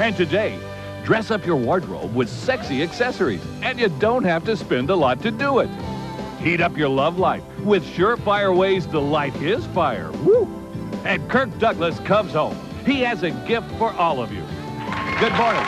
And today, dress up your wardrobe with sexy accessories, and you don't have to spend a lot to do it. Heat up your love life with surefire ways to light his fire. Woo! And Kirk Douglas comes home. He has a gift for all of you. Good morning.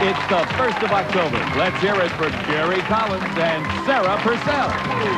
It's the 1st of October. Let's hear it for Gary Collins and Sarah Purcell. Hey.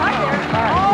Hi,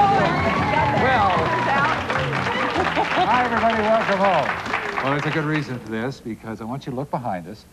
everybody. Welcome home. Well, there's a good reason for this because I want you to look behind us.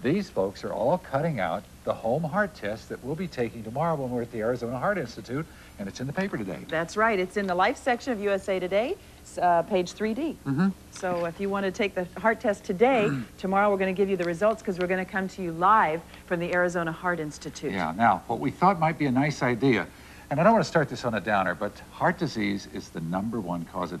These folks are all cutting out the home heart test that we'll be taking tomorrow when we're at the Arizona Heart Institute, and it's in the paper today. That's right. It's in the Life section of USA Today, uh, page 3D. Mm-hmm. So if you want to take the heart test today, tomorrow we're going to give you the results because we're going to come to you live from the Arizona Heart Institute. Yeah, now, what we thought might be a nice idea, and I don't want to start this on a downer, but heart disease is the number one cause of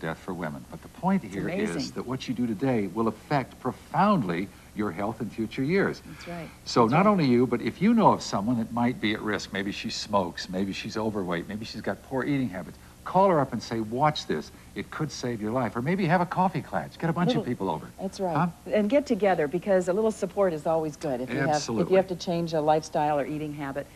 death for women. But the point here is amazing. that what you do today will affect profoundly your health in future years. That's right. So not only you, but if you know of someone that might be at risk, maybe she smokes, maybe she's overweight, maybe she's got poor eating habits, call her up and say, watch this. It could save your life. Or maybe have a coffee clutch. Get a bunch Little- of people over. That's right. Huh? And get together because a little support is always good. If you have if you have to change a lifestyle or eating habit,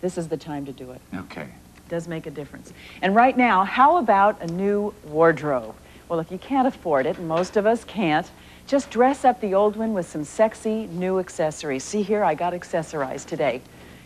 this is the time to do it. Okay. Does make a difference. And right now, how about a new wardrobe? Well, if you can't afford it, and most of us can't, just dress up the old one with some sexy new accessories. See here, I got accessorized today.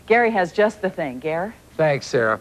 Gary has just the thing. Gary? Thanks, Sarah.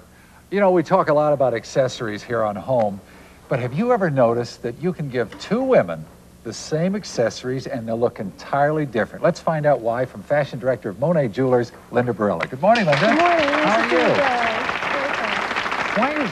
You know, we talk a lot about accessories here on home, but have you ever noticed that you can give two women the same accessories and they'll look entirely different? Let's find out why from fashion director of Monet Jewelers, Linda Barella. Good morning, Linda. Good morning. How are you?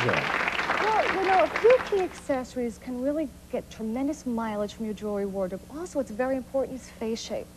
You? Why is that? Well, you know, a few key accessories can really get tremendous mileage from your jewelry wardrobe. Also, what's very important is face shape.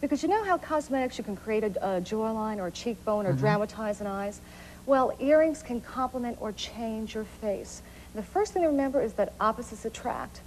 Because you know how cosmetics, you can create a, a jawline or a cheekbone or mm-hmm. dramatize an eyes? Well, earrings can complement or change your face. The first thing to remember is that opposites attract.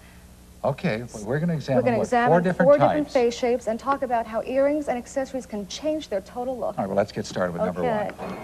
Okay, well, we're going to We're examine, what, examine four different four types. different face shapes and talk about how earrings and accessories can change their total look. All right, well, let's get started with number Okay. one.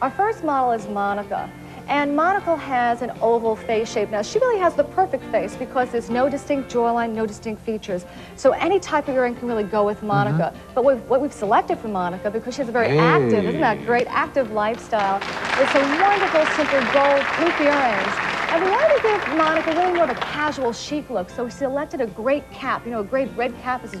Our first model is Monica. And Monica has an oval face shape. Now, she really has the perfect face because there's no distinct jawline, no distinct features. So any type of earring can really go with mm-hmm. Monica. But we've, what we've selected for Monica, because she has a very active, isn't that great, active lifestyle, is some wonderful, simple gold hoop earrings. And we wanted to give Monica really more of a casual chic look, so we selected a great cap. You know, a great red cap. This is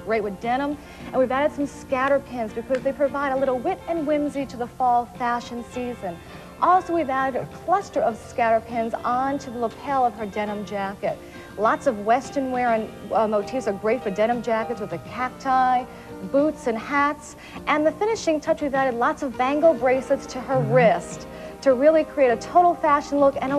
great with denim. And we've added some scatter pins because they provide a little wit and whimsy to the fall fashion season. Also, we've added a cluster of scatter pins onto the lapel of her denim jacket. Lots of Western wear and uh, motifs are great for denim jackets with a cacti, boots and hats. And the finishing touch, we've added lots of bangle bracelets to her wrist to really create a total fashion look and a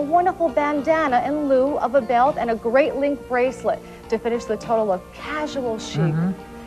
wonderful bandana in lieu of a belt and a great link bracelet to finish the total look. Casual chic.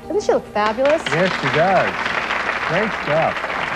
Doesn't she look fabulous? Yes, she does. Great stuff.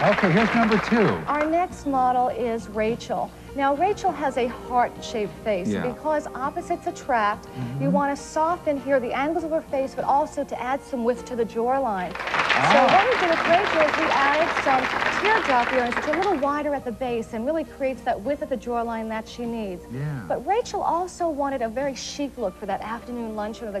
Okay, here's number two. Our next model is Rachel. Now, Rachel has a heart-shaped face. Yeah. Mm-hmm. Because opposites attract, you want to soften here the angles of her face, but also to add some width to the jawline. So Ah. what we did with Rachel is we added some teardrop earrings, which are a little wider at the base and really creates that width of the jawline that she needs. Yeah. But Rachel also wanted a very chic look for that afternoon luncheon or the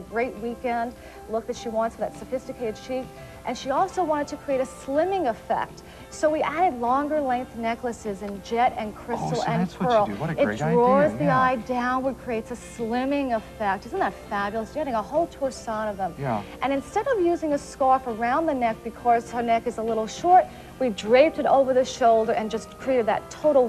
great weekend look that she wants for that sophisticated chic. And she also wanted to create a slimming effect. So we added longer length necklaces in jet and crystal Oh, so and that's what you pearl. do. What a it great draws idea, the yeah. eye downward, creates a slimming effect. Isn't that fabulous? You're getting a whole torsion of them. Yeah. And instead of using a scarf around the neck because her neck is a little short, we draped it over the shoulder and just created that total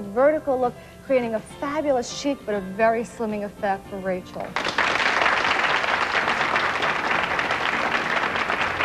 vertical look, creating a fabulous chic but a very slimming effect for Rachel.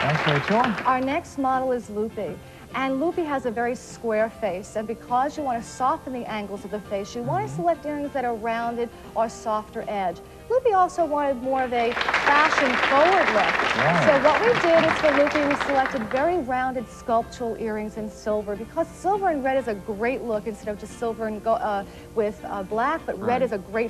Thanks, Rachel. Our next model is Loopy. And Loopy has a very square face, and because you want to soften the angles of the face, you want to select earrings that are rounded or softer edge. Loopy also wanted more of a fashion-forward look. So what we did is for Loopy, we selected very rounded sculptural earrings in silver because silver and red is a great look instead of just silver and go, uh, with uh, black, but red Right. is a great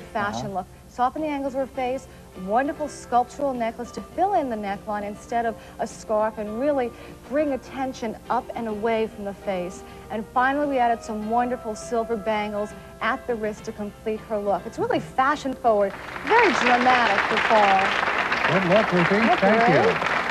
fashion Uh-huh. look. Soften the angles of her face, wonderful sculptural necklace to fill in the neckline instead of a scarf and really bring attention up and away from the face. And finally, we added some wonderful silver bangles at the wrist to complete her look. It's really fashion forward, very dramatic for fall. Good luck, Ruthie. Thank great. you.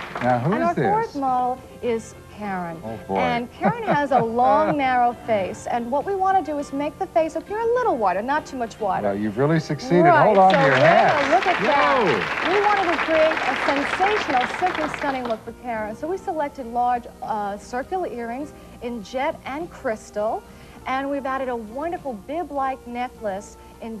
Now, who and is our fourth this? model is Karen. Oh, boy. And Karen has a long, narrow face. And what we want to do is make the face appear a little wider, not too much wider. Well, you've really succeeded. Right, Hold on so to your hat. gonna look at that. We wanted to create a sensational, simply stunning look for Karen. So we selected large uh, circular earrings in jet and crystal. And we've added a wonderful bib-like necklace in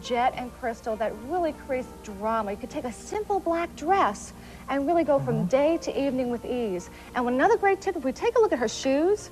jet and crystal that really creates drama. You could take a simple black dress and really go from Mm-hmm. day to evening with ease. And another great tip, if we take a look at her shoes,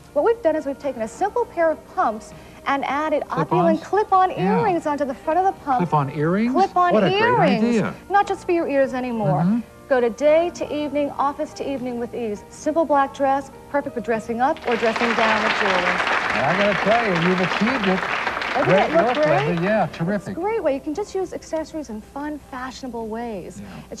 what we've done is we've taken a simple pair of pumps and added opulent Clip-ons? clip-on Yeah. earrings onto the front of the pump. Clip-on earrings? Clip-on earrings. great idea. Not just for your ears anymore. Go to day to evening, office to evening with ease. Simple black dress, perfect for dressing up or dressing down with jewelry. And I got to tell you, you've achieved it. Doesn't great it look look, great? Yeah, It's terrific. a great way. You can just use accessories in fun, fashionable ways. It's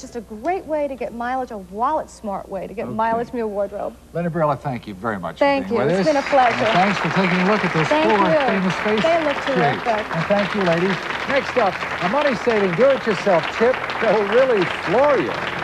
just a great way to get mileage, a wallet smart way to get Okay. mileage from your wardrobe. Linda Barella, thank you very much Thank you. It's us. been a pleasure. And thanks for taking a look at this Thank four you. famous faces. They look Great. terrific. And thank you, ladies. Next up, a money-saving do-it-yourself tip that will really floor you.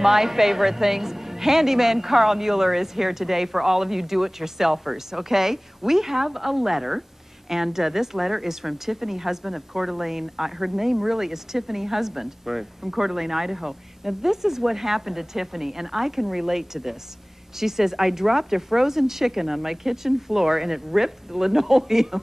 My favorite things. Handyman Carl Mueller is here today for all of you do-it-yourselfers, okay? We have a letter, and uh, this letter is from Tiffany Husband of Coeur d'Alene. Uh, her name really is Tiffany Husband Right. from Coeur d'Alene, Idaho. Now, this is what happened to Tiffany, and I can relate to this. She says, I dropped a frozen chicken on my kitchen floor, and it ripped the linoleum.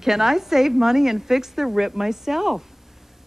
can I save money and fix the rip myself?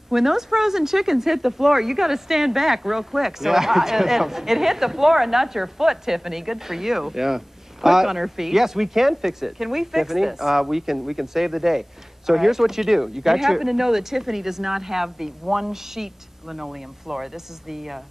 When those frozen chickens hit the floor, you got to stand back real quick. So Yeah, it, it- it hit the floor and not your foot, Tiffany. Good for you. Yeah. Quick on her feet. Yes, we can fix it. Can we fix Tiffany. this? Uh, we can. We can save the day. So right. here's what you do. You got you your. happen to know that Tiffany does not have the one sheet linoleum floor. This is the. Uh,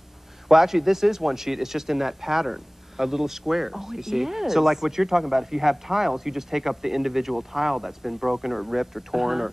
Well, actually, this is one sheet. It's just in that pattern, a little squares. Oh, you see. is. So like what you're talking about, if you have tiles, you just take up the individual tile that's been broken or ripped or torn Uh-huh. or, or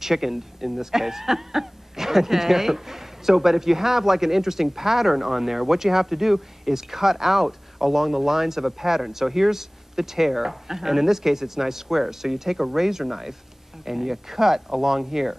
chickened in this case. okay. So, but if you have like an interesting pattern on there, what you have to do is cut out along the lines of a pattern. So here's the tear, Uh-huh. and in this case, it's nice squares. So you take a razor knife and you cut along here.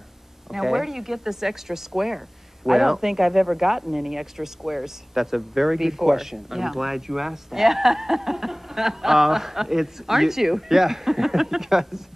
Now, where do you get this extra square? I don't think I've ever gotten any extra squares. That's a very good question. yeah. I'm glad you asked that. Yeah. Uh, it's Aren't you? Yeah, because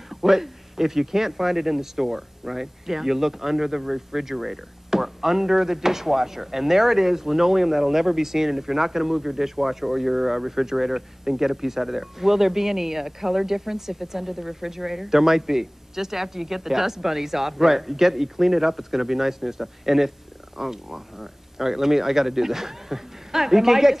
what if you can't find it in the store, right? Yeah. You look under the refrigerator or under the dishwasher, and there it is, linoleum that'll never be seen. And if you're not going to move your dishwasher or your uh, refrigerator, then get a piece out of there. Will there be any uh, color difference if it's under the refrigerator? There might be. Just after you get the Yeah. dust bunnies off. there. Right. You get you clean it up. It's going to be nice new stuff. And if oh, well, all right. All right, let me. I got to do that. you Am can I get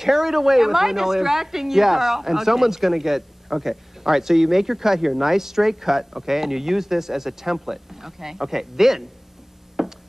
carried away am with I linoleum. distracting you, yes, Carl? and Okay. someone's going to get. Okay. All right. So you make your cut here, nice straight cut. Okay, and you use this as a template. Okay. Okay. Then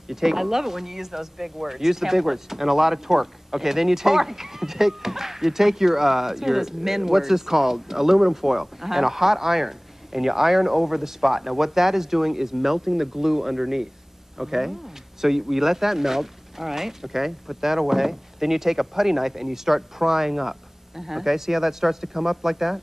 you take I love it when you use those big words. use the big words and a lot of torque. Okay. Then you take you take you take your uh, your what's this called aluminum foil Uh-huh. and a hot iron, and you iron over the spot. Now what that is doing is melting the glue underneath. Okay. Oh. So you, we let that melt. All right. Okay, put that away. Then you take a putty knife and you start prying up. Uh-huh. Okay, see how that starts to come up like that?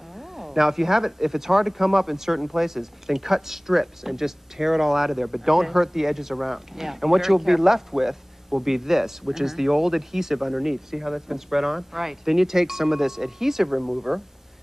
Oh. Now, if you have it, if it's hard to come up in certain places, then cut strips and just tear it all out of there, but don't Okay. hurt the edges around. Yeah, And what you'll be left with will be this, which is Uh-huh. the old adhesive underneath. See how that's been spread on? Right. Then you take some of this adhesive remover,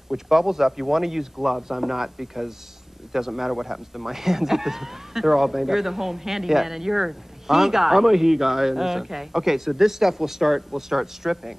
which bubbles up. You want to use gloves. I'm not because it doesn't matter what happens to my hands. They're all banged You're up. the home handyman, Yeah. and you're he I'm, guy. I'm a he guy. Oh, okay. Okay, so this stuff will start will start stripping,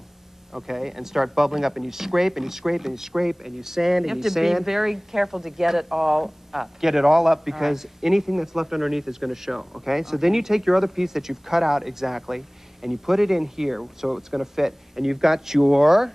okay, and start bubbling up, and you scrape and you scrape and you scrape and you sand and you and have you, have to be very careful to get it all up. Get it all up because anything that's left underneath is going to show. Okay, so then you take your other piece that you've cut out exactly, and you put it in here so it's going to fit, and you've got your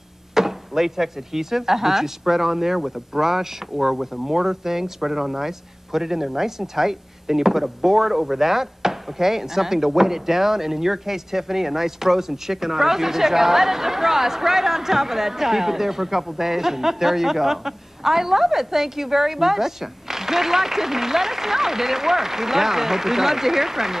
latex adhesive, Uh-huh. which you spread on there with a brush or with a mortar thing. Spread it on nice. put it in there nice and tight. Then you put a board over that, okay, and something uh-huh. to weight it down. And in your case, Tiffany, a nice frozen chicken on Frozen to do the chicken, job. let it defrost right on top of that tile. Keep it there for a couple days, and there you go. I love it. Thank you very much. betcha. Good luck, Tiffany. Let us know. Did it work? We'd love, Yeah, to, we'd love to hear from you.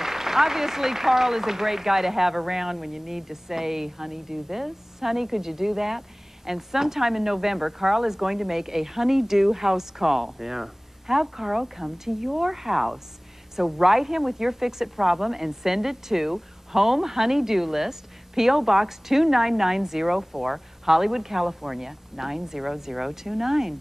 Obviously, Carl is a great guy to have around when you need to say, honey, do this. Honey, could you do that? And sometime in November, Carl is going to make a honey-do house call. Yeah. Have Carl come to your house. So write him with your fix-it problem and send it to Home Honey-Do List, P.O. Box 29904, Hollywood, California 90029.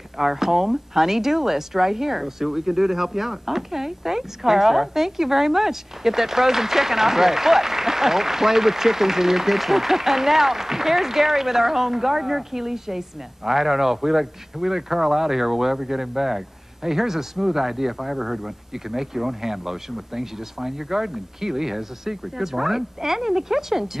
Our home honey-do list right here. We'll see what we can do to help you out. Okay, thanks, Carl. Sarah. Thank you very much. Get that frozen chicken off Right. your foot. Don't play with chickens in your kitchen. and now, here's Gary with our home gardener, Keely Shaye Smith. I don't know. If we let, if we let Carl out of here, will we ever get him back? Hey, here's a smooth idea if I ever heard one. You can make your own hand lotion with things you just find in your garden. And Keely has a secret. That's Good morning. right. And in the kitchen, too.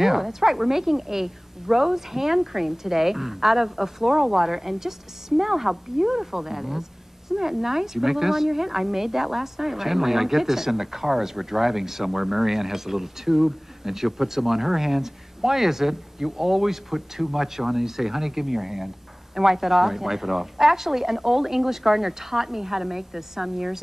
Yeah. That's right. We're making a rose hand cream today Mm. out of a floral water. And just smell how beautiful that is. Isn't that nice? you Put a make little this? on your hand. I made that last night right Generally, I get this in the car as we're driving somewhere. Marianne has a little tube, and she'll put some on her hands. Why is it you always put too much on and you say, honey, give me your hand? And wipe it off. Right, yeah. wipe it off. Actually, an old English gardener taught me how to make this some years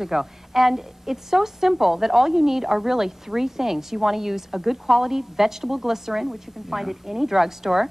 ago. And it's so simple that all you need are really three things. You want to use a good quality vegetable glycerin, which you can find at any drugstore,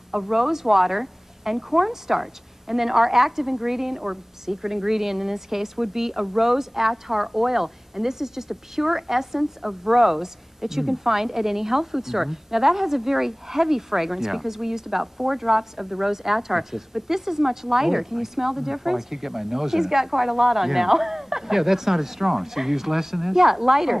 a rose water, and cornstarch. And then our active ingredient, or secret ingredient in this case, would be a rose attar oil. And this is just a pure essence of rose that Mm. you can find at any health food store. Now that has a very heavy fragrance Mm-hmm. Yeah. because we used about four drops of the rose attar. This? But this is much lighter. Oh, Can you smell the Oh, I difference? keep getting my nose He's got quite a lot on Yeah. now. Yeah, that's not as strong. So you use less in this? yeah, lighter. Oh,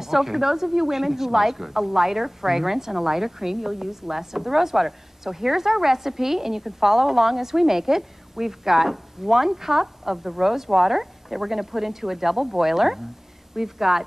So for those of you women it who like good. a lighter fragrance and a lighter cream, you'll use less of the rose water. So here's our recipe, and you can follow along as we make it. We've got one cup of the rose water that we're going to put into a double boiler. Mm-hmm. We've got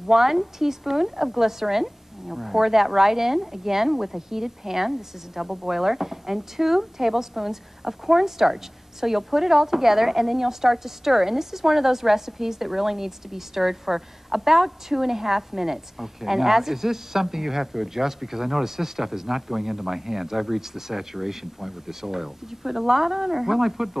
one teaspoon of glycerin. And you'll Right. pour that right in, again, with a heated pan. This is a double boiler. And two tablespoons of cornstarch. So you'll put it all together, and then you'll start to stir. And this is one of those recipes that really needs to be stirred for about two and a half minutes. Okay, And now, as is this something you have to adjust? Because I notice this stuff is not going into my hands. I've reached the saturation point with this oil. Did you put a lot on or? Well, I put a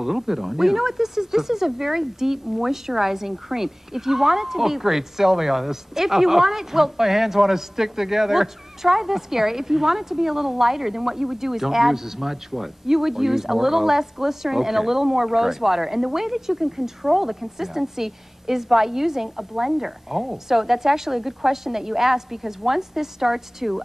little bit on, Well, yeah. you know what this is? This is a very deep moisturizing cream. If you want it to Oh, be, great. Sell me on this. if you want it, well, My hands want to stick together. well, try this, Gary. If you want it to be a little lighter, then what you would do is Don't add. use as much, what? You would use use a little less glycerin and a little more rose great. water. And the way that you can control the consistency is by using a blender. Oh. So that's actually a good question that you asked because once this starts to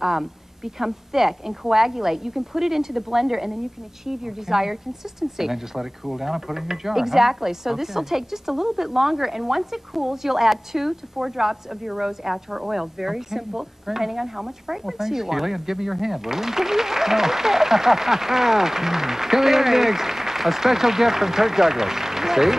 um, become thick and coagulate, you can put it into the blender and then you can achieve your desired consistency. And then just let it cool down and put it in your jar. huh? Exactly. So this will take just a little bit longer, and once it cools, you'll add two to four drops of your rose attar oil. Very Okay, simple, great. depending on how much Well, fragrance thanks, you want. Keely, and give me your hand, will you? Give me your hand. Coming up next, a special gift from Kirk Douglas. See?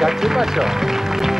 Got too much on.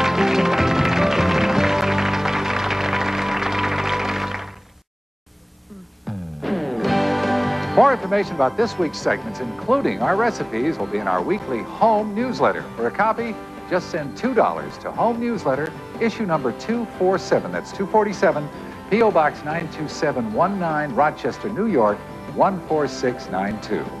More information about this week's segments, including our recipes, will be in our weekly home newsletter. For a copy, just send $2 to Home Newsletter, issue number 247. That's 247, P.O. Box 92719, Rochester, New York, 14692.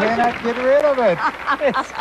Cannot get rid of it. It's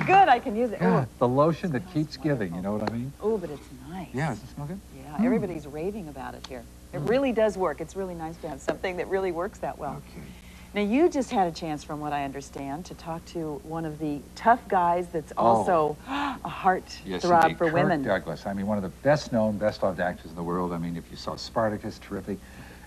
Good, I can use it. Yeah, the lotion that keeps giving, you know what I mean? Oh, but it's nice. Yeah, does it smell good? Yeah, everybody's hmm. raving about it here. It hmm. really does work. It's really nice to have something that really works that well. Okay. Now, you just had a chance, from what I understand, to talk to one of the tough guys that's Oh. also a heart Yes, throb indeed. for Kirk women. Douglas. I mean, one of the best known, best loved actors in the world. I mean, if you saw Spartacus, terrific.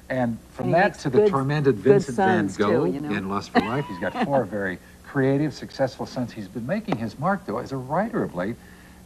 And from And that makes to the good- tormented Vincent Van sons, too, Gogh you know. in Lust for Life, he's got four very creative, successful sons. He's been making his mark, though, as a writer of late.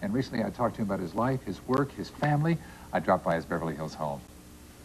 And recently I talked to him about his life, his work, his family. I dropped by his Beverly Hills home.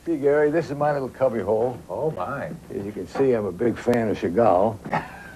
See, Gary, this is my little cubby hole. Oh, my. As you can see, I'm a big fan of Chagall.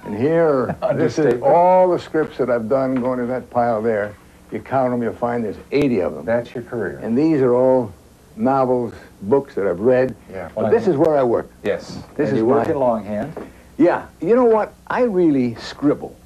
And here, this is all the scripts that I've done going to that pile there. You count them, you'll find there's 80 of them. That's your career. And these are all novels, books that I've read. Yeah, But this is where I work. Yes. This and is you work my- in longhand. Yeah, you know what? I really scribble.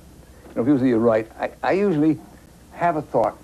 You know, if usually you're right. I, I usually have a thought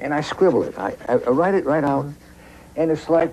and I scribble it. I, I, I write it right out, mm-hmm. and it's like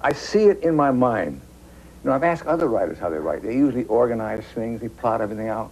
I see it in my mind. You know, I've asked other writers how they write. They usually organize things, they plot everything out.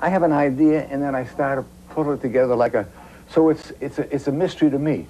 I have an idea, and then I start to put it together like a. So it's it's a, it's a mystery to me.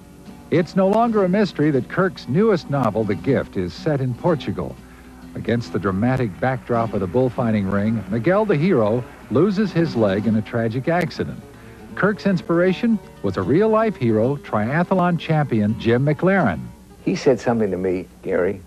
It's no longer a mystery that Kirk's newest novel, The Gift, is set in Portugal. Against the dramatic backdrop of the bullfighting ring, Miguel the hero loses his leg in a tragic accident. Kirk's inspiration was a real life hero, triathlon champion Jim MacLaren. He said something to me, Gary,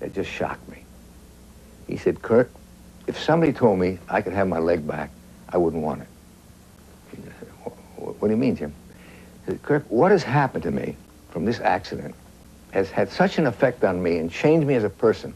that just shocked me. He said, Kirk, if somebody told me I could have my leg back, I wouldn't want it. What do you mean, Jim? He said, Kirk, what has happened to me from this accident has had such an effect on me and changed me as a person.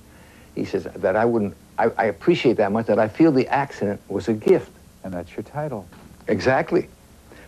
He says that I wouldn't, I, I appreciate that much that I feel the accident was a gift. And that's your title. Exactly.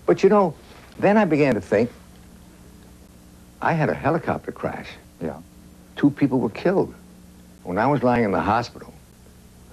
But you know, then I began to think, I had a helicopter crash. Yeah. Two people were killed. When I was lying in the hospital,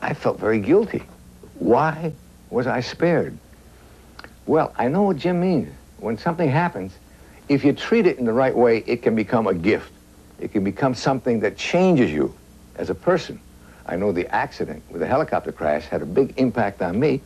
I felt very guilty. Why was I spared? Well, I know what Jim means. When something happens, if you treat it in the right way, it can become a gift. It can become something that changes you as a person. I know the accident with the helicopter crash had a big impact on me,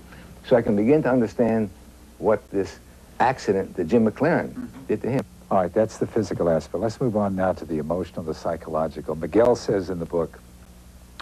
so I can begin to understand what this accident that Jim MacLaren mm-hmm. did to him. All right, that's the physical aspect. Let's move on now to the emotional, the psychological. Miguel says in the book,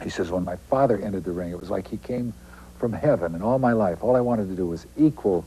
he says, when my father entered the ring, it was like he came from heaven, and all my life, all I wanted to do was equal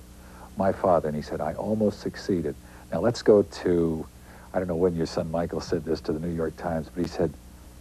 my father. And he said, I almost succeeded. Now let's go to, I don't know when your son Michael said this to the New York Times, but he said,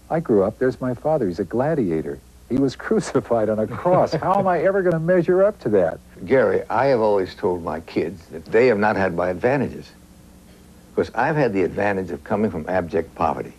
I grew up, there's my father, he's a gladiator. He was crucified on a cross. How am I ever going to measure up to that? Gary, I have always told my kids that they have not had my advantages. Because I've had the advantage of coming from abject poverty.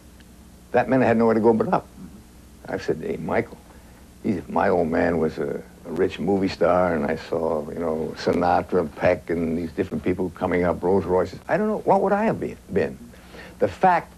That meant I had nowhere to go but up. I've said, hey, Michael, my old man was a, a rich movie star, and I saw, you know, Sinatra Peck and these different people coming up, Rolls Royces. I don't know, what would I have be- been? The fact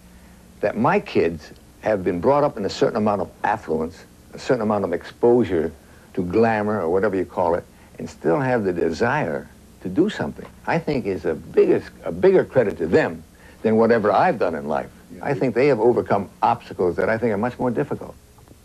that my kids have been brought up in a certain amount of affluence, a certain amount of exposure to glamour or whatever you call it, and still have the desire to do something, I think is a biggest, a bigger credit to them than whatever I've done in life. I think they have overcome obstacles that I think are much more difficult.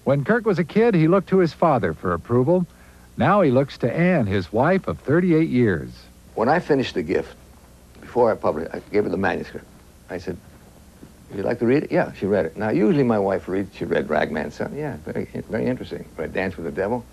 When Kirk was a kid, he looked to his father for approval. Now he looks to Anne, his wife of 38 years. When I finished the gift, before I published, I gave her the manuscript. I said, would you like to read it? Yeah, she read it. Now, usually my wife reads, she read Ragman's Son. Yeah, very, very interesting. Read Dance with the Devil.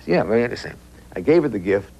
Said, yeah, very interesting. I gave her the gift.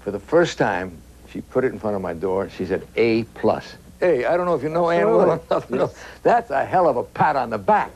For the first time, she put it in front of my door. She said, A plus. Hey, I don't know if you know Anne well enough to know. That's a hell of a pat on the back.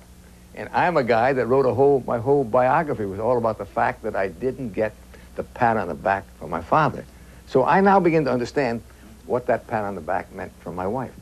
And I'm a guy that wrote a whole, my whole biography was all about the fact that I didn't get the pat on the back from my father. So I now begin to understand what that pat on the back meant from my wife.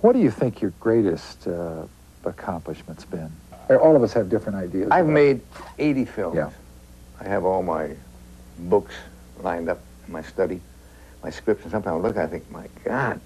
What do you think your greatest uh, accomplishment's been? Uh, All of us have different ideas. I've about- made 80 films. Yeah. I have all my books lined up in my study, my scripts, and sometimes I look, I think, my God,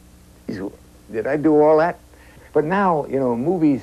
these- did I do all that? But now, you know, movies,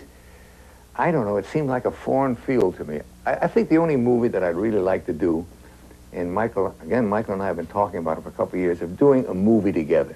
I don't know, it seemed like a foreign field to me. I, I think the only movie that I'd really like to do, and Michael, again, Michael and I have been talking about it for a couple of years, of doing a movie together.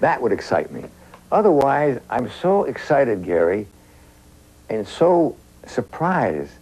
That would excite me. Otherwise, I'm so excited, Gary, and so surprised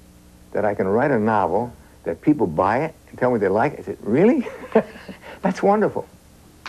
that I can write a novel that people buy it and tell me they like it. I said, really? That's wonderful.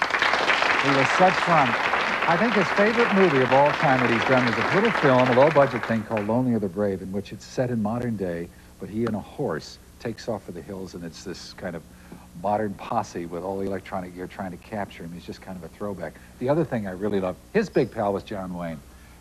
It was such fun. I think his favorite movie of all time that he's done is a little film, a low-budget thing called Lonely Are the Brave, in which it's set in modern day, but he and a horse takes off for the hills, and it's this kind of modern posse with all the electronic gear trying to capture him. He's just kind of a throwback. The other thing I really love, his big pal was John Wayne.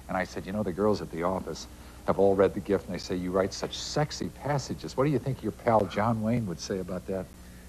And I said, you know, the girls at the office have all read The Gift, and they say, you write such sexy passages. What do you think your pal John Wayne would say about that?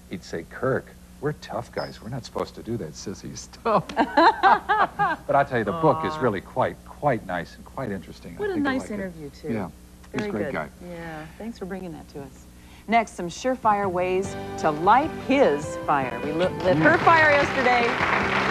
He'd say, Kirk, we're tough guys. We're not supposed to do that sissy stuff. but I'll tell you, the book is really quite, quite nice and quite interesting. I What a think you'll nice like it. interview, too. Yeah, he's a Very great good. guy. Yeah, thanks for bringing that to us. Next, some surefire ways to light his fire. We lit, lit her mm. fire yesterday.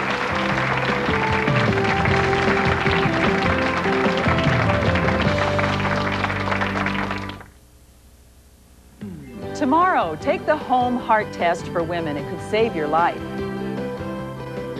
Tomorrow, take the home heart test for women. It could save your life.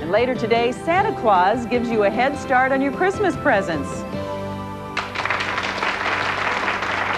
And later today, Santa Claus gives you a head start on your Christmas presents.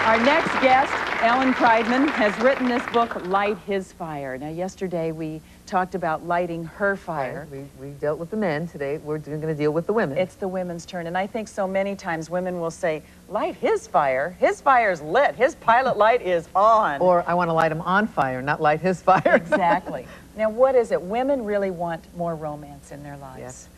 Our next guest, Ellen Kreidman, has written this book, Light His Fire. Now, yesterday we talked about lighting her fire. We, we dealt with the men. Today, we're going to deal with the women. It's the women's turn. And I think so many times women will say, light his fire. His fire's lit. His pilot light is on. or I want to light him on fire, not light his fire. exactly. Now, what is it? Women really want more romance in their lives. Yes.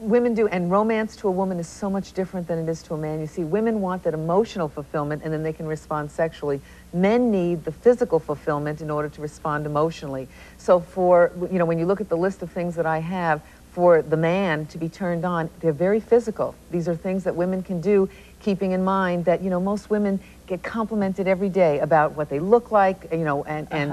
Women do, and romance to a woman is so much different than it is to a man. You see, women want that emotional fulfillment and then they can respond sexually. Men need the physical fulfillment in order to respond emotionally. So for, you know, when you look at the list of things that I have, for the man to be turned on, they're very physical. These are things that women can do, keeping in mind that, you know, most women get complimented every day about what they look like, you know, and, and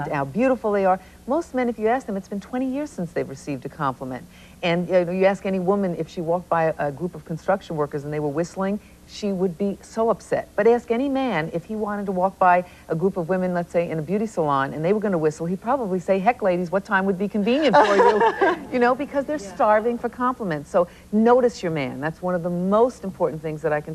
uh-huh. how beautiful they are. Most men, if you ask them, it's been 20 years since they've received a compliment. And you, know, you ask any woman if she walked by a, a group of construction workers and they were whistling, she would be so upset. But ask any man if he wanted to walk by a group of women, let's say in a beauty salon, and they were going to whistle, he'd probably say, heck, ladies, what time would be convenient for you? you know, because they're starving for compliments. So notice your man. That's one of the most important things that I can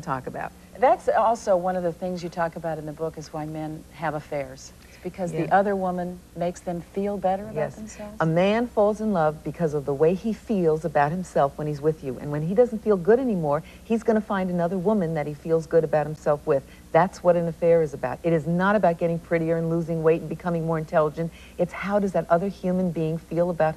talk about. That's also one of the things you talk about in the book is why men have affairs. Because Yeah. the other woman makes them feel better about themselves. A man falls in love because of the way he feels about himself when he's with you. And when he doesn't feel good anymore, he's going to find another woman that he feels good about himself with. That's what an affair is about. It is not about getting prettier and losing weight and becoming more intelligent. It's how does that other human being feel about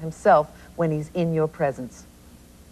himself when he's in your presence.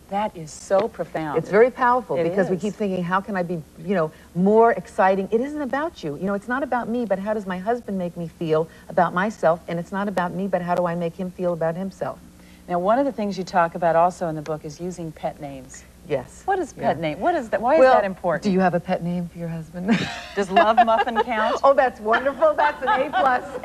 That is so profound. It's very powerful It because we keep thinking, how can I be, you know, more exciting? It isn't about you. You know, it's not about me, but how does my husband make me feel about myself? And it's not about me, but how do I make him feel about himself? Now, one of the things you talk about also in the book is using pet names. Yes. What is pet Yeah. name? What is that? Why is that important? Do you have a pet name for your husband? Does Love Muffin count? oh, that's wonderful. That's an A plus.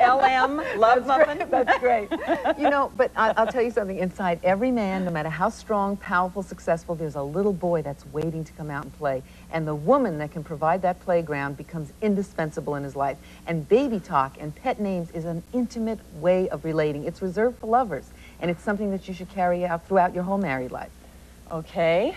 LM, Love That's Muffin? great. That's great. You know, but I, I'll tell you something. Inside every man, no matter how strong, powerful, successful, there's a little boy that's waiting to come out and play. And the woman that can provide that playground becomes indispensable in his life. And baby talk and pet names is an intimate way of relating. It's reserved for lovers. And it's something that you should carry out throughout your whole married life. Okay.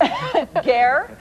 Gare?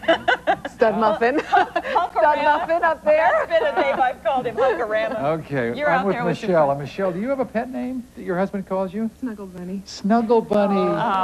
Stud muffin. Stud muffin up there. That's been a name I've called him, Hunkarama. Okay, You're I'm out with there with your Michelle. And Michelle, do you have a pet name that your husband calls you? Snuggle Bunny. Snuggle Bunny.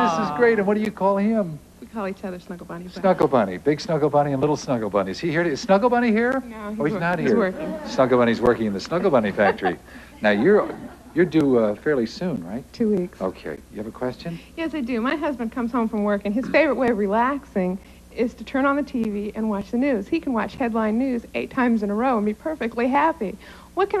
This is great. And what do you call him? We call each other Snuggle Bunny. but- Snuggle Bunny. Big Snuggle Bunny and little Snuggle Bunny. Is he here? To, is Snuggle Bunny here? No, he's oh, he's wor- not he's here. working. Snuggle Bunny's working in the Snuggle Bunny factory. now you're you're due uh, fairly soon, right? Two weeks. Okay. You have a question? Yes, I do. My husband comes home from work, and his favorite way of relaxing is to turn on the TV and watch the news. He can watch headline news eight times in a row and be perfectly happy. What can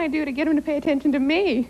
I do to get him to pay attention to me?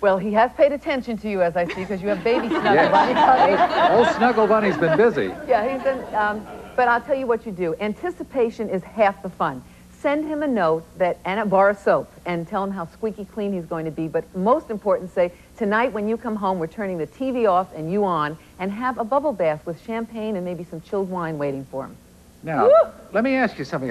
Well, he has paid attention to you, as I see, because you have baby Snuggle Bunny coming. Old Snuggle Bunny's been busy. Yeah, he's in, um, but I'll tell you what you do. Anticipation is half the fun. Send him a note that and a bar of soap and tell him how squeaky clean he's going to be. But most important, say, tonight when you come home, we're turning the TV off and you on, and have a bubble bath with champagne and maybe some chilled wine waiting for him. Now, let me ask you something He's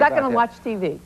not going to watch TV.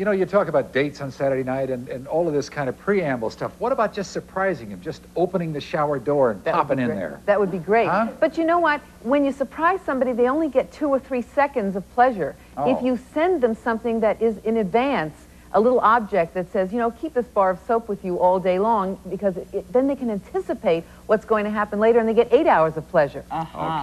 You know, you talk about dates on Saturday night and, and all of this kind of preamble stuff. What about just surprising him, just opening the shower door and That popping in there? That would be great. Huh? But you know what? When you surprise somebody, they only get two or three seconds of pleasure. Oh. If you send them something that is in advance, a little object that says, you know, keep this bar of soap with you all day long, because it, it- then they can anticipate what's going to happen later, and they get eight hours of pleasure. Uh-huh.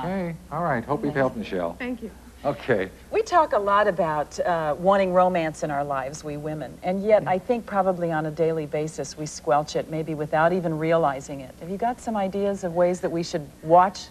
Okay. All right. Hope we've helped, Michelle. Thank you. Okay. We talk a lot about uh, wanting romance in our lives, we women, and yet I think probably on a daily basis we squelch it, maybe without even realizing it. Have you got some ideas of ways that we should watch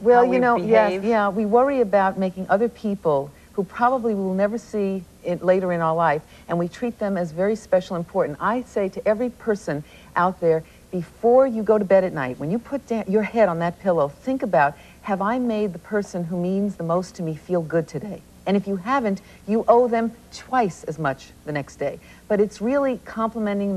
Well, how you we know, behave? yes, yeah, we worry about making other people who probably we will never see it later in our life, and we treat them as very special, important. I say to every person out there, before you go to bed at night, when you put down your head on that pillow, think about, have I made the person who means the most to me feel good today? And if you haven't, you owe them twice as much the next day. But it's really complimenting,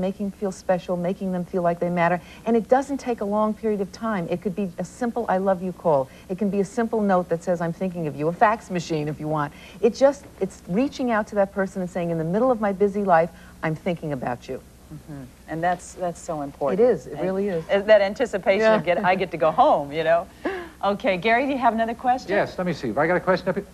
making feel special, making them feel like they matter. And it doesn't take a long period of time. It could be a simple I love you call. It can be a simple note that says I'm thinking of you, a fax machine if you want. It just, it's reaching out to that person and saying, in the middle of my busy life, I'm thinking about you. Mm-hmm. And that's, that's so important. It is, it really is. That anticipation of Yeah. get, I get to go home, you know? Okay, Gary, do you have another question? Yes, let me see. Have I got a question up here?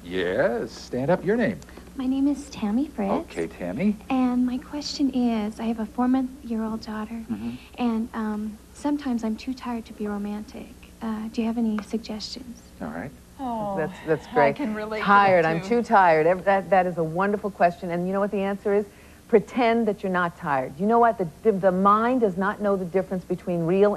Yes, stand up. Your name. My name is Tammy Fritz. Okay, Tammy. And my question is I have a four month year old daughter, Mm-hmm. and um, sometimes I'm too tired to be romantic. Uh, do you have any suggestions? All right. Oh, That's, that's great. I great. can relate Tired, that, I'm too. too tired. That, that is a wonderful question. And you know what the answer is? Pretend that you're not tired. You know what? The, the, the mind does not know the difference between real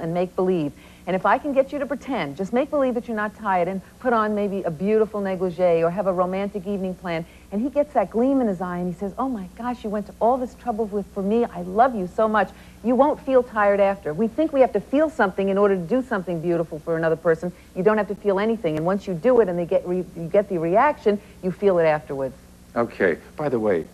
and make-believe. And if I can get you to pretend, just make believe that you're not tired and put on maybe a beautiful negligee or have a romantic evening plan, and he gets that gleam in his eye and he says, oh my gosh, you went to all this trouble with, for me. I love you so much. You won't feel tired after. We think we have to feel something in order to do something beautiful for another person. You don't have to feel anything. And once you do it and they get re, you get the reaction, you feel it afterwards. Okay. By the way,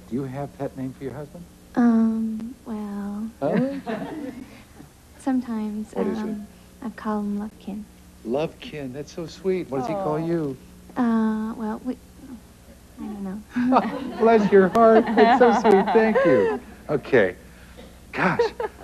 do you have pet name for your husband? Um, well, Oh, sometimes What is it? I call him Lovekin. Lovekin. That's so sweet. What does he call you? Uh, well, we, I don't know. Bless your heart. That's so sweet. Thank you. Okay. Gosh.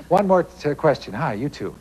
One more t- question. Hi, you two.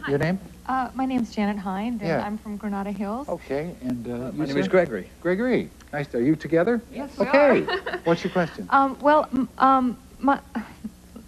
Hi. Your name? Uh, my name's Janet Hind, and Yeah. I'm from Granada Hills. Okay. And uh, My name sir? is Gregory. Gregory. Nice. Are you together? Yes, we Okay. are. What's your question? Um, well, um, my,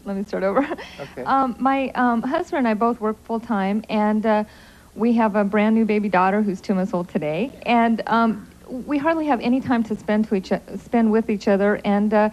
let me start over. Okay. Um, my um, husband and I both work full time, and uh, we have a brand new baby daughter who's two months old today, and um, we hardly have any time to spend to each spend with each other. And uh,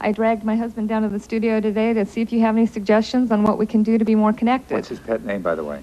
I dragged my husband down to the studio today to see if you have any suggestions on what we can do to be more connected. What's his pet name, by the way?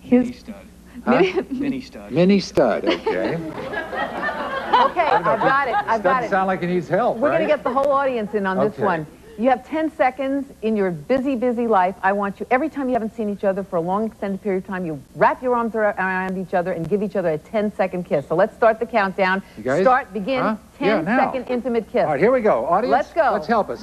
His Mini stud. Huh? Mini stud. Mini Stud. Okay. Okay, I've got it. I've got it. Doesn't it. sound like he needs help, We're right? going to get the whole audience in on this one. You have 10 seconds in your busy, busy life. I want you, every time you haven't seen each other for a long, extended period of time, you wrap your arms around each other and give each other a 10 second kiss. So let's start the countdown. You guys? Start, begin, Huh? 10 Yeah, second intimate kiss. All right, here we go. Audience, Let's go. Let's help us,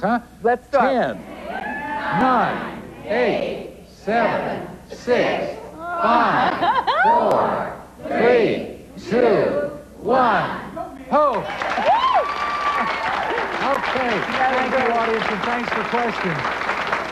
huh? Let's start. Ten, nine, eight, seven, six, five, four, three, two, one. Ho! Okay. Thank you, audience, and thanks for questions.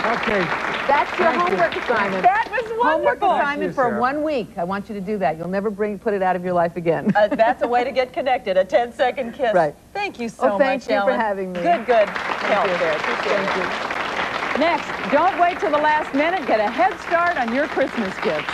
Okay. That's your Thank you. homework assignment. That was wonderful. Homework assignment you, for one week. I want you to do that. You'll never bring put it out of your life again. Uh, that's a way to get connected, a 10-second kiss. Right. Thank you so Oh, thank much, you for having me. Good, good help you. there. Appreciate it. Next, don't wait till the last minute. Get a head start on your Christmas gifts.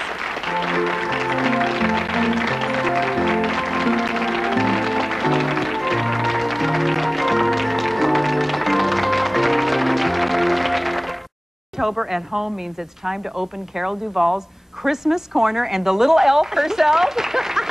October at home means it's time to open Carol Duvall's Christmas Corner, and the little elf herself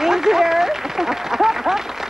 is here.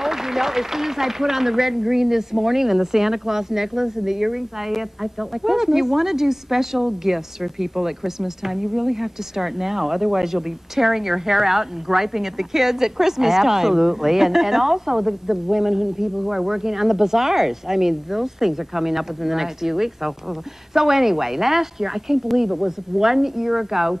You know, as soon as I put on the red and green this morning and the Santa Claus necklace and the earrings, I, uh, I felt like Well, if you want to do special gifts for people at Christmas time, you really have to start now. Otherwise, you'll be tearing your hair out and griping at the kids at Christmas time. Absolutely, and, and also the, the women and people who are working on the bazaars. I mean, those things are coming up within the Right. next few weeks. So, so anyway, last year, I can't believe it was one year ago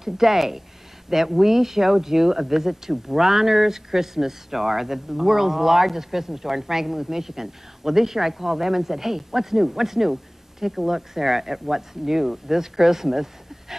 today that we showed you a visit to Bronner's Christmas Store, the world's oh. largest Christmas store in Frankenmuth, Michigan. Well, this year I called them and said, hey, what's new? What's new? Take a look, Sarah, at what's new this Christmas.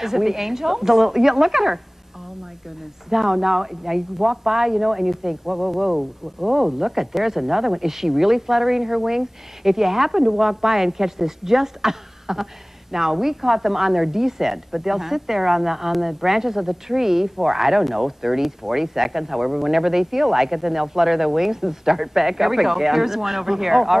Is it We- the angels? The little, yeah, look at her. Oh my goodness. Now, now, now you walk by, you know, and you think, whoa, whoa, whoa, oh, look at, there's another one. Is she really fluttering her wings? If you happen to walk by and catch this just, now we caught them on their descent, but they'll Uh-huh. sit there on the on the branches of the tree for I don't know, 30, 40 seconds, however, whenever they feel like it, then they'll flutter their wings and start back up. There up we go. again. Here's one over here. Oh, All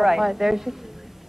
right. oh, there she.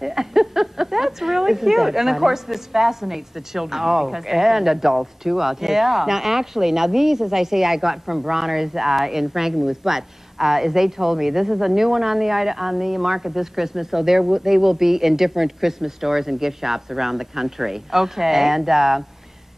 That's really Isn't cute. that and of course, this fascinates the children. Oh, and adults too, I'll tell Yeah. you. Now, actually, now these, as I say, I got from Bronner's uh, in Frankenmuth, but uh, as they told me, this is a new one on the on the market this Christmas, so there they will be in different Christmas stores and gift shops around the country. Okay. And uh,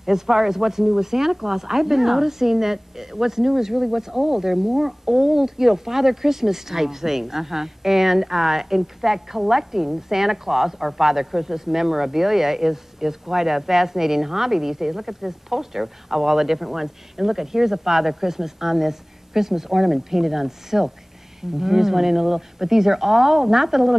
as far as what's new with Santa Claus, I've been Yeah. noticing that uh, what's new is really what's old. They're more old, you know, Father Christmas type things. Uh-huh. And uh, in fact, collecting Santa Claus or Father Christmas memorabilia is, is quite a fascinating hobby these days. Look at this poster of all the different ones. And look at, here's a Father Christmas on this Christmas ornament painted on silk. And here's one in a little, but these are all, not the little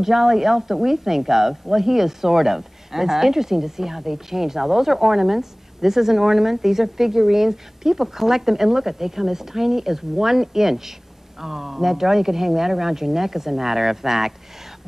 jolly elf that we think of. Well, he is sort of. It's Uh-huh. interesting to see how they change. Now, those are ornaments. This is an ornament. These are figurines. People collect them, and look at they come as tiny as one inch. Oh. That doll, you could hang that around your neck, as a matter of fact.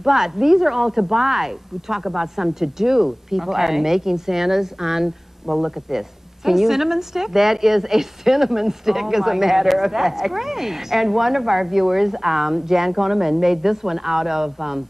But these are all to buy. We talk about some to do. People Okay. are making Santas on. Well, look at this. That a cinnamon stick? That is a cinnamon stick, Oh, as a matter goodness, of that's fact. That's great. And one of our viewers, um, Jan Koneman, made this one out of, um,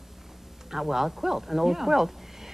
uh, well, a quilt, an old Yeah. quilt.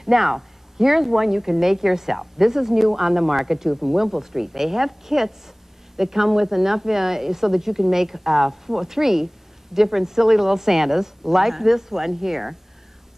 Now, here's one you can make yourself. This is new on the market, too, from Wimpole Street. They have kits that come with enough uh, so that you can make uh, four, three different silly little Santas, like Uh-huh. this one here.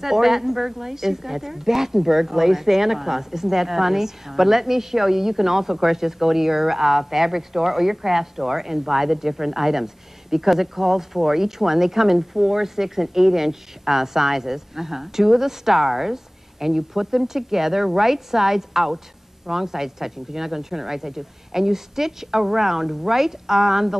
That Or- Battenberg lace is- you've got that's there? Battenberg Oh, lace Santa fun. Claus. Isn't that, That funny? is fun. But let me show you. You can also, of course, just go to your uh, fabric store or your craft store and buy the different items because it calls for each one. They come in four, six, and eight inch uh, sizes. Uh-huh. Two of the stars, and you put them together, right sides out, wrong sides touching because you're not going to turn it right side too. And you stitch around right on the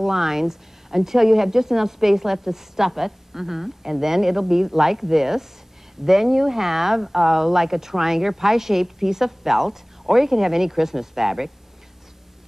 lines until you have just enough space left to stuff it. Mm-hmm. And then it'll be like this. Then you have uh, like a triangular pie-shaped piece of felt, or you can have any Christmas fabric.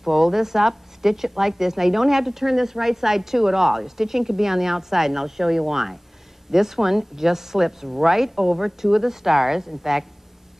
Fold this up, stitch it like this. Now you don't have to turn this right side too at all. Your stitching could be on the outside, and I'll show you why. This one just slips right over two of the stars. In fact,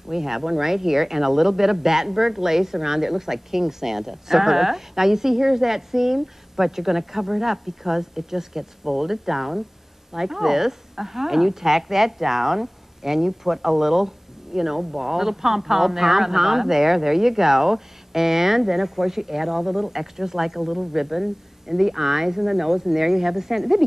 we have one right here, and a little bit of Battenberg lace around there. It looks like King Santa. sort. Uh-huh. Now you see, here's that seam, but you're going to cover it up because it just gets folded down like Oh, this, uh-huh. and you tack that down, and you put a little, you know, ball, Little pom-pom there pom-pom bottom. there. There you go, and then of course you add all the little extras like a little ribbon. And the eyes and the nose, and there you have a Santa. They'd be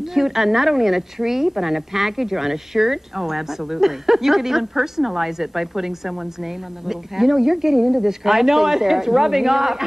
cute on not only on a tree, but on a package or on a shirt. Oh, absolutely. you could even personalize it by putting someone's name on the little pack. You know, you're getting into this craft I know, thing, Sarah. it's You rubbing really off.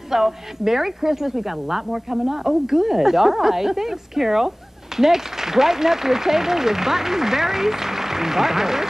so, Merry Christmas. We've got a lot more coming up. Oh, good. All right. Thanks, Carol. Next, brighten up your table with buttons, berries, and Bartlett.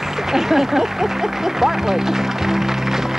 Bartlett.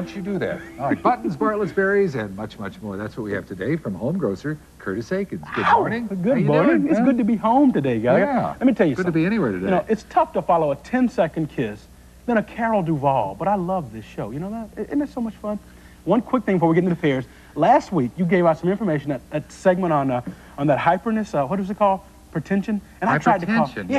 Don't you do that. All right, buttons, Bartlett's berries, and much, much more. That's what we have today from home grocer Curtis Aikens. Good morning. Good morning. doing, It's huh? good to be home today, guys. Yeah. Let me tell you Good to be anywhere today. You know, it's tough to follow a 10-second kiss, then a Carol Duvall, but I love this show. You know that? Isn't it so much fun? One quick thing before we get into the pairs. Last week, you gave out some information, that, that segment on uh, on that hyperness, uh, what was it called? Pretension? And I tried to call Hypertension, Yeah,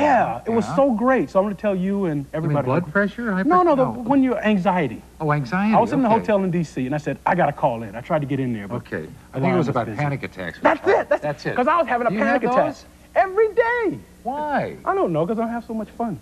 yeah. it was so great. So I'm going to tell you and You everybody. blood pressure? Hyper- No, no, the, when you're anxiety. Oh, anxiety. I was in the hotel in D.C. and I said, I got to call in. I tried to get in there, but Okay. I think it was about busy. panic attacks. That's it. That's, That's it. Because I was having a You panic attack every day. Why? I don't know, because I have so much fun.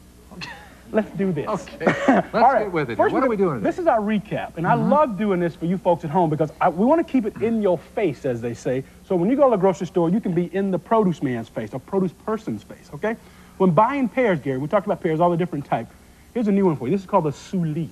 Let's do this. Okay. Let's All right. get with it. First, what are we- doing today? This is our recap, and I love doing this for you folks at home because I, we want to keep it in your face, as they say. So when you go to the grocery store, you can be in the produce man's face or produce person's face, okay? When buying pears, Gary, we talked about pears, all the different types. Here's a new one for you. This is called the Suli.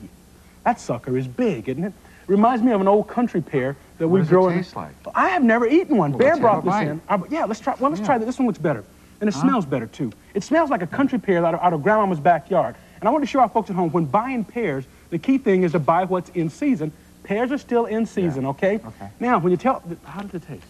That sucker is big, isn't it? Reminds me of an old country pear that What we does it grow in. taste like? I have never eaten one. Well, Bear brought this in. Uh, yeah, let's try. Well, let's Yeah. try this. This one looks better, and it smells better too. It smells like a country pear out of, out of grandmama's backyard. And I want to show our folks at home when buying pears, the key thing is to buy what's in season. Pears are still in season, okay? Okay. Now, when you tell, how does it taste?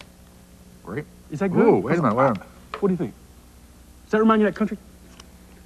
Great. Is that good? Ooh, wait a minute, wait a minute. What do you think? Does that remind you of that country?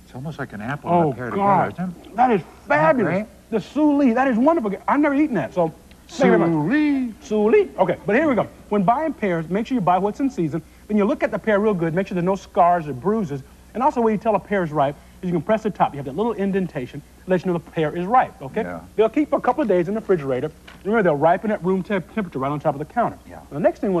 It's almost like an apple Oh, and a pear God. together, isn't it? That is fabulous. great? The Suli, that is wonderful. I've never eaten that, so thank you very much. Suli. Suli. Okay, but here we go. When buying pears, make sure you buy what's in season. Then you look at the pear real good, make sure there's no scars or bruises. And also, when you tell a pear is ripe, is you can press the top. You have that little indentation, that lets you know the pear is ripe. Okay. Yeah. They'll keep for a couple of days in the refrigerator. Remember, they'll ripen at room temp- temperature right on top of the counter. Yeah. The next thing we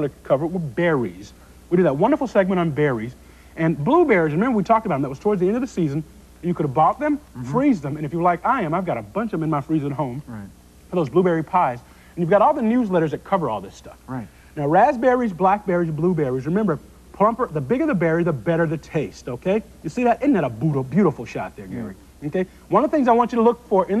want to cover were berries. We did that wonderful segment on berries. And blueberries, remember we talked about them, that was towards the end of the season. You could have bought them, mm-hmm. freeze them, and if you're like I am, I've got a bunch of them in my freezer at home Right. for those blueberry pies. And you've got all the newsletters that cover all this stuff. Right. Now, raspberries, blackberries, blueberries, remember, plumper, the bigger the berry, the better the taste, okay? You see that? Isn't that a beautiful, shot there, Gary? Okay? One of the things I want you to look for in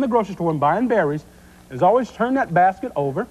the grocery store when buying berries is always turn that basket over.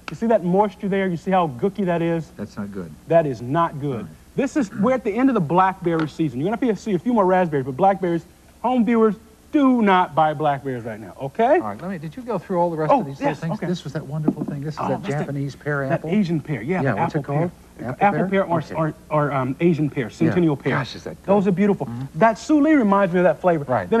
You see that moisture there? You see how gooky that is? That's not good. That is not good. This is, we're at the end of the blackberry season. You're gonna see a few more raspberries, but blackberries, home viewers, do not buy blackberries right now, okay? All right, let me, did you go through all the rest Oh, of these yes, little things? okay. This was that wonderful thing. This is Oh, that Japanese pear That. Asian pear, yeah. Yeah, what's it called? Pear. Apple Apple pear? pear, or, Okay. or, or um, Asian pear, centennial pear. Gosh, is that good. Those are beautiful. That Suli reminds me of that flavor. Right. Then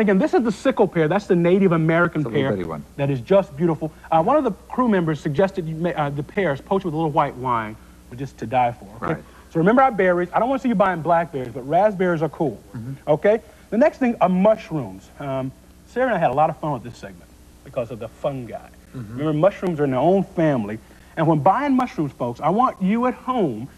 again, this is the Seckel pear. That's the Native American It's a little pear. one. That is just beautiful. Uh, one of the crew members suggested you may, uh, the pears poached with a little white wine just to die for. Okay? Right. So remember our berries. I don't want to see you buying blackberries, but raspberries are cool. Mm-hmm. Okay? The next thing are mushrooms. Um, Sarah and I had a lot of fun with this segment because of the fungi. Mm-hmm. Remember, mushrooms are in their own family. And when buying mushrooms, folks, I want you at home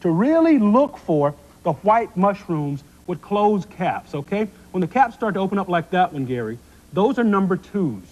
to really look for the white mushrooms with closed caps, okay? When the caps start to open up like that one, Gary, those are number twos.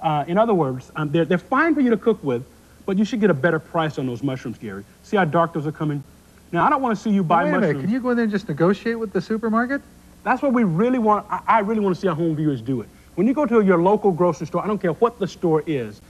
Uh, in other words, um, they're, they're fine for you to cook with, but you should get a better price on those mushrooms, Gary. See how dark those are coming? Now, I don't want to see you buy Wait a minute, mushrooms. can you go in there and just negotiate with the supermarket? That's what we really want. I, I really want to see our home viewers do it. When you go to your local grocery store, I don't care what the store is,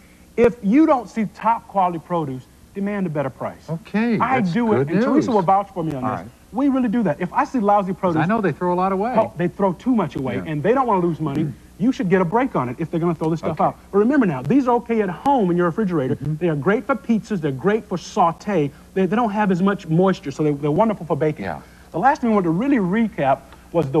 if you don't see top quality produce, demand a better price. Okay, I do it, and Teresa will vouch for me on All this. right. We really do that. If I see lousy produce, I know they throw a lot away. oh, they throw too much away, Yeah. and they don't want to lose money. You should get a break on it if they're going to throw this stuff Okay. out. But remember now, these are okay at home in your refrigerator. Mm-hmm. They are great for pizzas. They're great for saute. They, they don't have as much moisture, so they, they're wonderful for baking. Yeah. The last thing we want to really recap was the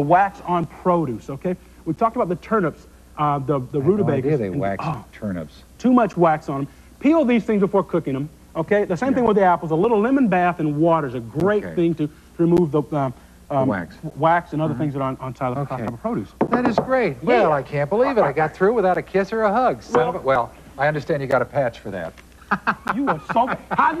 wax on produce, okay? We talked about the turnips, uh, the, the I had no rutabagas. idea they wax oh, turnips. too much wax on them. Peel these things before cooking them, okay? The same thing with the apples. A little lemon bath and water is a great Okay. thing to, to remove the, um, um, wax. Wax and other things that are on, on top of the Okay. top of produce. That is great. Well, I can't believe it. I got through without a kiss or a hug. Son of a- well, I understand you got a patch for that. You are so. How's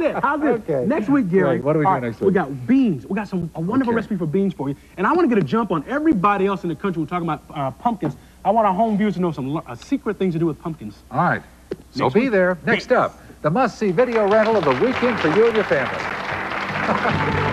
it? How's it? Okay. Next week, Gary. Great. What are we all doing next week? We got beans. We got some a wonderful Okay. recipe for beans for you. And I want to get a jump on everybody else in the country. We're talking about uh, pumpkins. I want our home viewers to know some uh, secret things to do with pumpkins. All right. So Next be week. there. Next up, the must-see video rental of the weekend for you and your family.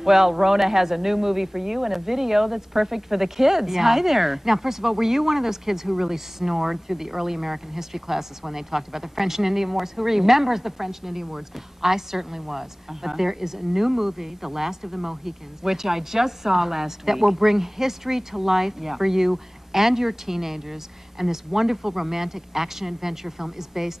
Well, Rona has a new movie for you and a video that's perfect for the kids. Yeah. Hi there. Now, first of all, were you one of those kids who really snored through the early American history classes when they talked about the French and Indian Wars? Who remembers the French and Indian Wars? I certainly was. But uh-huh. there is a new movie, The Last of the Mohicans, Which I just saw last that week. That will bring history to life Yeah. for you and your teenagers. And this wonderful romantic action adventure film is based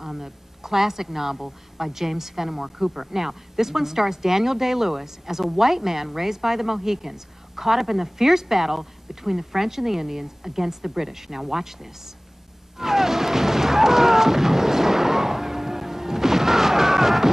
on the classic novel by James Fenimore Cooper. Now, this one mm-hmm. stars Daniel Day Lewis as a white man raised by the Mohicans, caught up in the fierce battle between the French and the Indians against the British. Now, watch this.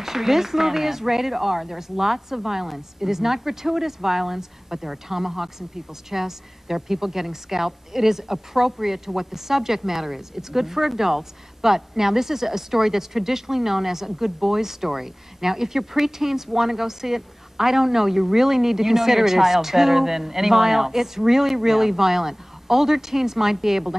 make sure this movie that. is rated R. There's lots of violence. It is mm-hmm. not gratuitous violence, but there are tomahawks in people's chests. There are people getting scalped. It is appropriate to what the subject matter is. It's good mm-hmm. for adults, but now this is a story that's traditionally known as a good boys story. Now, if your preteens want to go see it, I don't know. You really need to You know consider your it child better than anyone violent. else. It's really, really Yeah. violent. Older teens might be able to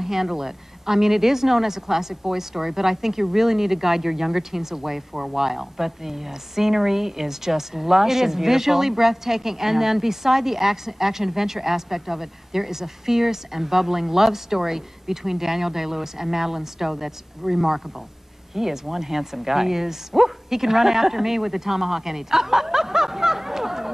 handle it. I mean, it is known as a classic boys story, but I think you really need to guide your younger teens away for a while. But the uh, scenery is just lush It is beautiful. visually breathtaking, and Yeah. then beside the action, action adventure aspect of it, there is a fierce and bubbling love story between Daniel Day Lewis and Madeleine Stowe that's remarkable. He is one handsome guy. He is. He can run after me with a tomahawk anytime.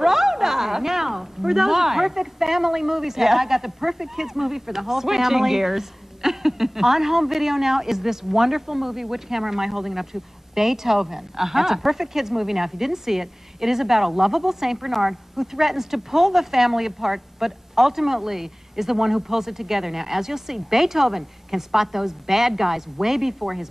Rhoda! Now, for those My. perfect family movies, Yeah. I got the perfect kids movie for the whole Switching family. gears. On home video now is this wonderful movie. Which camera am I holding it up to? Beethoven. Uh-huh. That's a perfect kids movie. Now, if you didn't see it, it is about a lovable Saint Bernard who threatens to pull the family apart, but ultimately is the one who pulls it together. Now, as you'll see, Beethoven can spot those bad guys way before his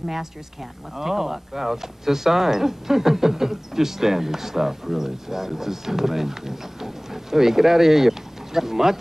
masters can. Let's take a look. Well, it's a sign. just standard stuff, really. It's, it's just the main thing. Louis, get out of here, you Mutt?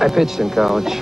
I pitched in college.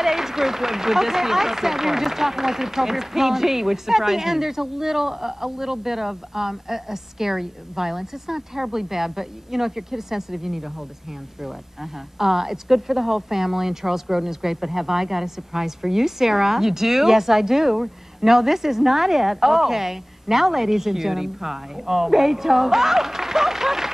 What age group would, would this Okay, be I appropriate said we were just talking what's appropriate It's PG, which At surprised the end, me. there's a little, a, a little bit of um, a, a scary violence. It's not terribly bad, but you know, if your kid is sensitive, you need to hold his hand through it. Uh-huh. Uh, it's good for the whole family, and Charles Grodin is great. But have I got a surprise for you, Sarah? You do? Yes, I do. No, this is not it. Oh. Okay. Now, ladies and Cutie gentlemen, pie. Oh, my Beethoven. Well,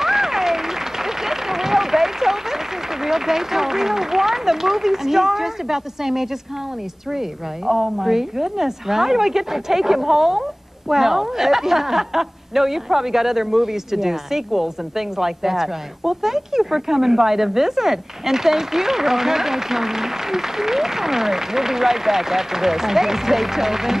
hi. Is this the real Beethoven? This is the real Beethoven. The real one, the movie And he's just about the same age as Colin. He's three, right? Oh my Three? goodness! How do I get to take him home? Well, no. yeah. no, you've probably got other movies to Yeah. do, sequels and things like that. That's right. Well, thank you for coming by to visit, and thank you, Okay, Rona. Beethoven. You sweetheart. We'll be right back after this. Thank Thanks. Beethoven.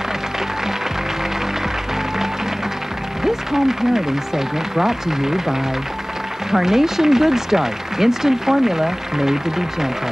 This home parenting segment brought to you by Carnation Good Start, instant formula made to be gentle.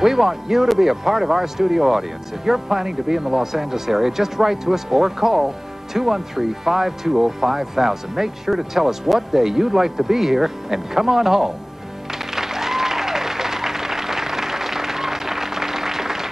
We want you to be a part of our studio audience. If you're planning to be in the Los Angeles area, just write to us or call 213-520-5000. Make sure to tell us what day you'd like to be here and come on home.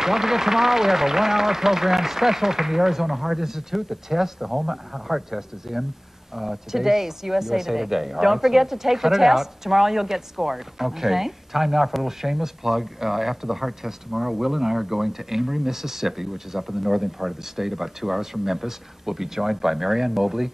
Don't forget, tomorrow we have a one-hour program special from the Arizona Heart Institute. The test, the home heart test is in uh, Today's USA, Today. All Don't right, forget so to take the test. out. Tomorrow you'll get scored. Okay. Time now for a little shameless plug. Uh, after the heart test tomorrow, Will and I are going to Amory, Mississippi, which is up in the northern part of the state, about two hours from Memphis. We'll be joined by Mary Ann Mobley.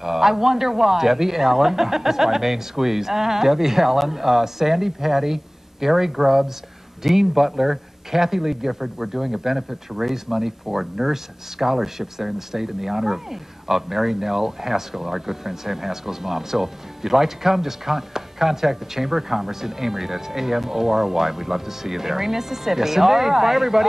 Uh, I wonder why. Debbie Allen, that's my main squeeze. Uh-huh. Debbie Allen, uh, Sandi Patty, Gary Grubbs, Dean Butler, Kathie Lee Gifford. We're doing a benefit to raise money for nurse scholarships there in the state in the honor of, of Mary Nell Haskell, our good friend Sam Haskell's mom. So if you'd like to come, just con- contact the Chamber of Commerce in Amory. That's A-M-O-R-Y. We'd love to see you there. Amory, Mississippi. Yes, indeed. All right. Bye, everybody.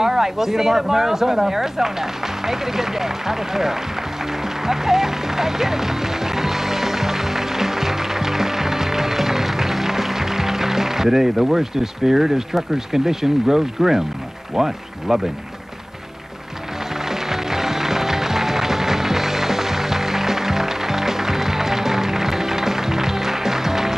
All right. We'll See you tomorrow from Arizona. from Arizona. Make it a good day. Have a. A pair. Thank you. Today, the worst is feared as truckers' condition grows grim. Watch Loving.